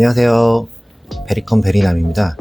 안녕하세요. 베리컴 베리남입니다.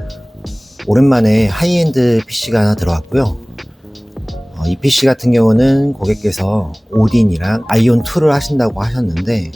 오랜만에 하이엔드 PC가 하나 들어왔고요. 어, 이 PC 같은 경우는 고객께서 오딘이랑 아이온 2를 하신다고 하셨는데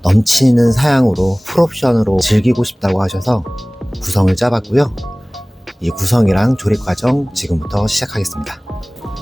넘치는 사양으로 풀옵션으로 즐기고 싶다고 하셔서 구성을 짜봤고요. 이 구성이랑 조립 과정 지금부터 시작하겠습니다.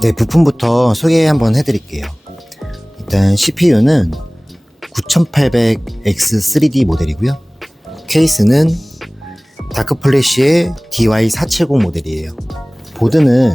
네, 부품부터 소개 한번 해드릴게요. 일단 CPU는 9800X3D 모델이고요. 케이스는 다크플래시의 DY470 모델이에요. 보드는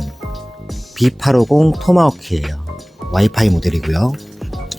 B850 토마호크예요. 와이파이 모델이고요.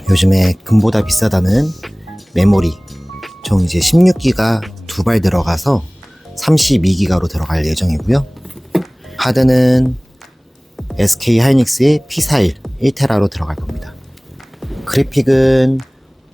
요즘에 금보다 비싸다는 메모리 총 이제 16기가 두 발 들어가서 32기가로 들어갈 예정이고요. 하드는 SK 하이닉스의 P41 1테라로 들어갈 겁니다. 그래픽은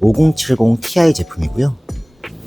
5070 Ti 제품이고요.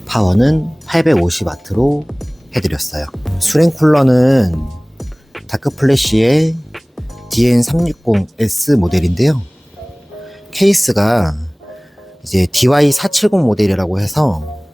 파워는 850W로 해드렸어요. 수랭 쿨러는 다크플래시의 DN360S 모델인데요. 케이스가 이제 DY470 모델이라고 해서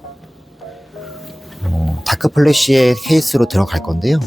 어, 다크플래시의 케이스로 들어갈 건데요.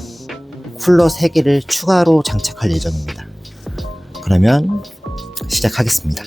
쿨러 3개를 추가로 장착할 예정입니다. 그러면 시작하겠습니다.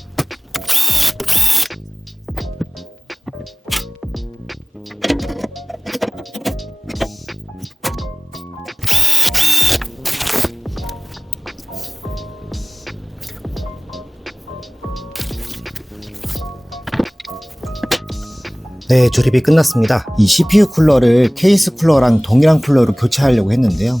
네, 조립이 끝났습니다. 이 CPU 쿨러를 케이스 쿨러랑 동일한 쿨러로 교체하려고 했는데요.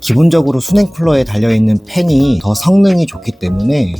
기본적으로 수냉 쿨러에 달려있는 팬이 더 성능이 좋기 때문에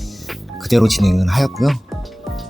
그대로 진행을 하였고요.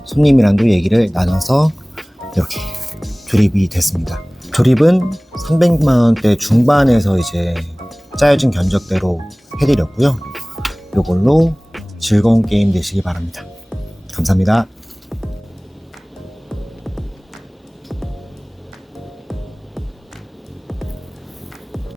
손님이랑도 얘기를 나눠서 이렇게 조립이 됐습니다. 조립은 300만원대 중반에서 이제 짜여진 견적대로 해드렸고요. 이걸로 즐거운 게임 되시기 바랍니다. 감사합니다.